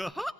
Uh-huh.